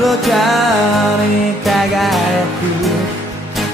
路上に輝く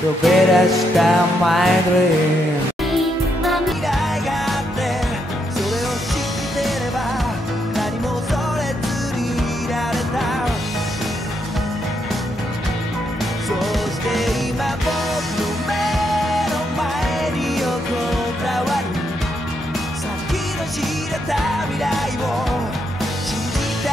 飛び出した my dream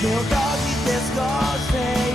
Meu dog desgosta.